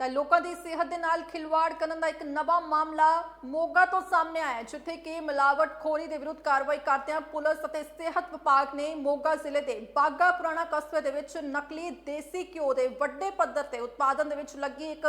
ਤਾਂ ਲੋਕਾਂ ਦੀ ਸਿਹਤ ਦੇ ਨਾਲ ਖਿਲਵਾੜ ਕਰਨ ਦਾ ਇੱਕ ਨਵਾਂ ਮਾਮਲਾ ਮੋਗਾ ਤੋਂ ਸਾਹਮਣੇ ਆਇਆ ਜਿੱਥੇ ਕਿ ਮਿਲਾਵਟਖੋਰੀ ਦੇ ਵਿਰੁੱਧ ਕਾਰਵਾਈ ਕਰਦਿਆਂ ਪੁਲਿਸ ਅਤੇ ਸਿਹਤ ਵਿਭਾਗ ਨੇ ਮੋਗਾ ਜ਼ਿਲ੍ਹੇ ਦੇ ਬਾਗਾ ਪੁਰਾਣਾ ਕਸਬੇ ਦੇ ਵਿੱਚ ਨਕਲੀ ਦੇਸੀ ਘਿਓ ਦੇ ਵੱਡੇ ਪੱਧਰ ਤੇ ਉਤਪਾਦਨ ਦੇ ਵਿੱਚ ਲੱਗੀ ਇੱਕ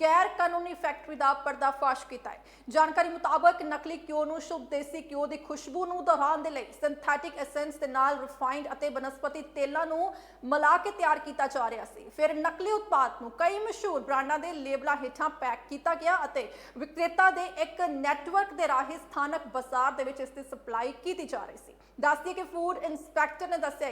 ਗੈਰ ਕਾਨੂੰਨੀ ਫੈਕਟਰੀ ਦਾ ਪਰਦਾਫਾਸ਼ ਕੀਤਾ ਹੈ। ਜਾਣਕਾਰੀ ਮੁਤਾਬਕ ਨਕਲੀ ਘਿਓ ਨੂੰ ਸ਼ੁੱਧ ਦੇਸੀ ਘਿਓ ਦੀ ਖੁਸ਼ਬੂ ਨੂੰ ਦੁਹਰਾਉਣ ਦੇ ਲਈ ਸਿੰਥੈਟਿਕ ਐਸੈਂਸ ਦੇ ਨਾਲ ਰਿਫਾਈਨਡ ਅਤੇ ਬਨਸਪਤੀ ਤੇਲਾਂ ਨੂੰ ਮਿਲਾ ਕੇ ਤਿਆਰ ਕੀਤਾ ਜਾ ਰਿਹਾ ਸੀ। ਫਿਰ ਨਕਲੀ ਉਤਪਾਦ ਨੂੰ ਕਈ ਮਸ਼ਹੂਰ ਬ੍ਰਾਂਡ ਦੇ ਲੇਬਲਾਂ ਹੇਠਾਂ ਪੈਕ ਕੀਤਾ ਗਿਆ ਅਤੇ ਵਿਕਰੇਤਾ ਦੇ ਇੱਕ ਨੈਟਵਰਕ ਦੇ ਰਾਹੀਂ ਸਥਾਨਕ ਬਾਜ਼ਾਰ ਦੇ ਵਿੱਚ ਇਸ ਦੀ ਸਪਲਾਈ ਕੀਤੀ ਜਾ ਰਹੀ ਸੀ। ਦੱਸਦੀ ਕਿ ਫੂਡ ਇੰਸਪੈਕਟਰ ਨੇ ਦੱਸਿਆ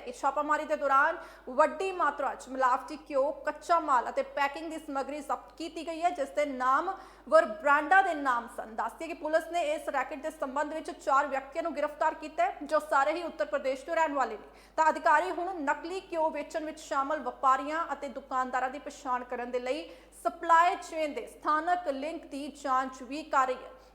ਕਿ ਛਾਪਾਮਾਰੀ ਦੇ ਦੌਰਾਨ ਵੱਡੀ ਮਾਤਰਾ 'ਚ ਮਿਲਾਵਟੀ ਘਿਓ, ਕੱਚਾ ਮਾਲ ਅਤੇ ਪੈਕਿੰਗ ਦੀ ਸਮੱਗਰੀ ਜ਼ਬਤ ਕੀਤੀ ਗਈ ਹੈ, ਜਿਸ ਦੇ ਨਾਮ ਵਰ ਬ੍ਰਾਂਡਾਂ ਦੇ ਨਾਮ ਸਨ। ਦੱਸਦੀ ਕਿ ਪੁਲਿਸ ਨੇ ਇਸ ਰੈਕਟ ਦੇ ਸੰਬੰਧ ਵਿੱਚ ਚਾਰ ਵਿਅਕਤੀਆਂ ਨੂੰ ਗ੍ਰਿਫਤਾਰ ਕੀਤਾ ਹੈ, ਜੋ ਸਾਰੇ ਹੀ ਉੱਤਰ ਪ੍ਰਦੇਸ਼ ਤੋਂ ਰਹਿਣ ਵਾਲੇ ਨੇ। ਤਾਂ ਅਧਿਕਾਰੀ ਹੁਣ ਨਕਲੀ ਘਿਓ ਵੇਚਣ ਵਿੱਚ ਸ਼ਾਮਲ ਵਪਾਰੀਆਂ ਅਤੇ ਦੁਕਾਨਦਾਰਾਂ ਦੀ ਪਛਾਣ ਕਰਨ ਦੇ ਲਈ ਸਪਲਾਈ ਚੇਨ ਦੇ ਸਥਾਨਕ ਲਿੰਕ ਦੀ ਜਾਂਚ ਵੀ ਕਰ ਰਹੀ ਹੈ।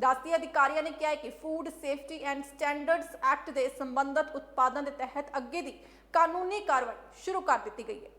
ਦੱਸਦੀ ਅਧਿਕਾਰੀਆਂ ਨੇ ਕਿਹਾ ਹੈ ਕਿ food safety and standards act ਦੇ ਸੰਬੰਧਤ ਉਤਪਾਦਾਂ ਦੇ ਤਹਿਤ ਅੱਗੇ ਦੀ ਕਾਨੂੰਨੀ ਕਾਰਵਾਈ ਸ਼ੁਰੂ ਕਰ ਦਿੱਤੀ ਗਈ ਹੈ।